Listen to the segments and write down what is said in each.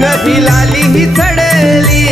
नभी लाली ही चढली.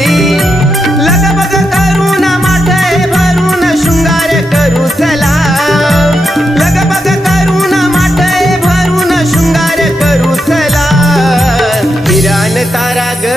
लगबग करून माथे भरून शृंगार करू चला. लगबग करून माथे भरून शृंगार करू चला. हिरान तारा ग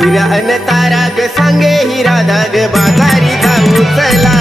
हिरान तारा ग सांगे हिरा धाग बाजारी जाऊ चला.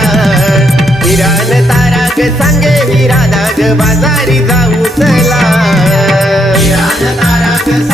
हिरान तारा ग सांगे हिरा धाग बाजारी जाऊ चला. हिरान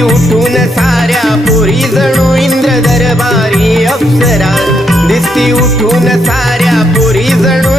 उठून साऱ्या पोरी जणू इंद्र दरबारी अप्सरा. दिसती उठून साऱ्या पोरी जणू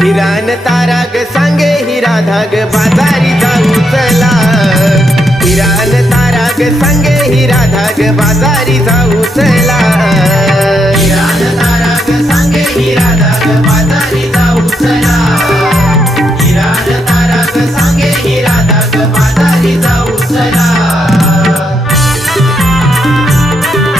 हिरान तारा ग सांगे हिरा धाग बाजारी जाऊ चला. हिरान तारा ग सांगे हिरा धाग बाजारी जाऊ चला.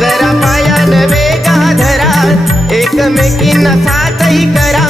जरा पायान वेगा धरा एकमेकींना साथही करा.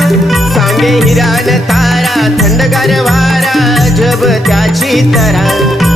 सांगे हिरान तारा थंडगार वारा जब त्याची तरा.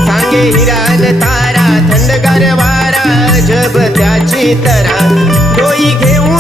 सांगे हिरान तारा थंडगार वारा जब त्याची तरा. डोई घेऊन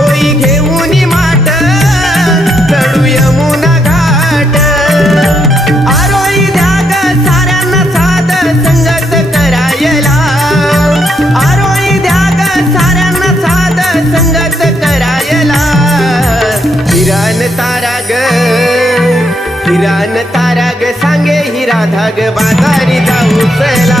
हिरान तारा ग सांगे हिरा धाग बाजारी जाऊ चला.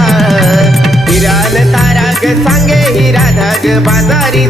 हिरान तारा ग सांगे हिरा धाग बाजारी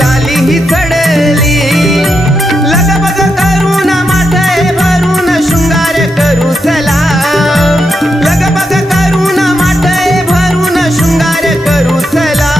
लाली ही चढली. लगबग करून माथे भरून शृंगार करू चला. लगबग करून माथे भरून शृंगार करू चला.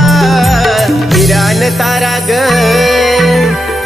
हिरान तारा ग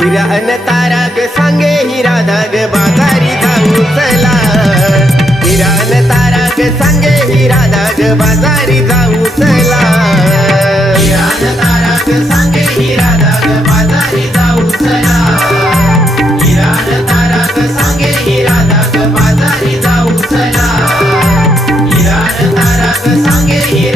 हिरान तारा ग सांगे हिरा धाग बाजारी जाऊ चला. हिरान तारा ग सांगे